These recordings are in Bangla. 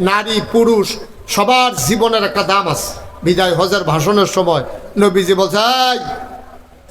নারী পুরুষ সবার জীবনের একটা দাম আছে। বিদায় হজের ভাষণের সময় নবীজি বলছে "এই,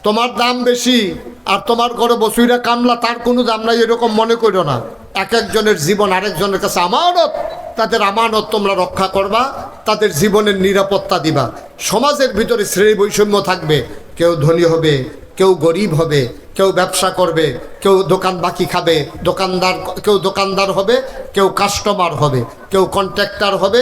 তোমার দাম বেশি আর তোমার ঘরে বসুইরা কামলা তার কোনো দাম নাই এরকম মনে করো না। এক একজনের জীবন আরেকজনের কাছে আমানত। তাদের আমানত তোমরা রক্ষা করবা তাদের জীবনের নিরাপত্তা দিবা। সমাজের ভিতরে শ্রেণি বৈষম্য থাকবে কেউ ধনী হবে কেউ গরিব হবে কেউ ব্যবসা করবে, কেউ দোকান বাকি খাবে, দোকানদার কেউ দোকানদার হবে, কেউ কাস্টমার হবে, কেউ কন্ট্রাক্টর হবে,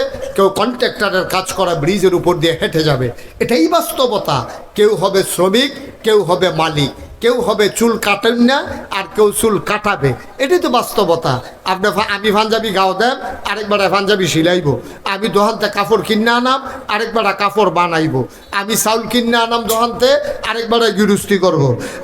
কেউ কন্ট্রাক্টরের কাজ করা ব্রিজের উপর দিয়ে হেঁটে যাবে। এটাই বাস্তবতা। কেউ হবে শ্রমিক, কেউ হবে মালিক। কেউ হবে চুল কাটেন না, আর কেউ চুল কাটাবে। এটাই তো বাস্তবতা। আপনি আমি পাঞ্জাবি গাও দেন, আরেকবার পাঞ্জাবি সিলাইব। আমি দোহানতে কাপড় কিনে আনাম, আরেকবার কাপড় বানাইব। আমি চাউল কিনে আনাম দোহানতে, আরেকবার গৃহস্থী করব।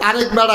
আরেকবার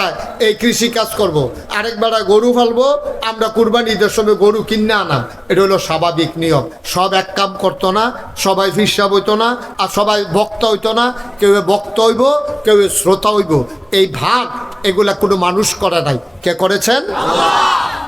এই কৃষি কাজ করব। আরেকবার গরু ফালবো আমরা কুরবানি ঈদের সময় গরু কিনে আনাম। এটা হলো স্বাভাবিক নিয়ম। সব এক কাম করতো না, সবাই ফিসাব হইতো না, আর সবাই বক্তা হইতো না। কেউ বক্তা হইব, কেউ শ্রোতা হইব। এই ভাগ, এগুলা কোনো মানুষ করা নাই। কে করেছেন?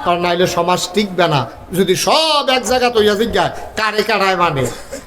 কারণ নাইলে সমাজ টিকবে না। যদি সব এক জায়গা তৈয়া জিজ্ঞায়, কারে কারায় মানে?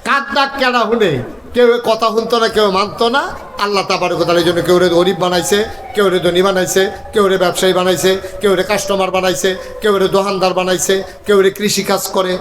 কার ডাক কেনা হুনে কেউ কথা শুনতো না, কেউ মানতো না। আল্লাহ তাবার কথা এই জন্য কেউ রে গরিব বানাইছে, কেউ রে ধনী বানাইছে, কেউ রে ব্যবসায়ী বানাইছে, কেউ রে কাস্টমার বানাইছে, কেউ রে দোকানদার বানাইছে, কেউ রে কৃষি কাজ করে।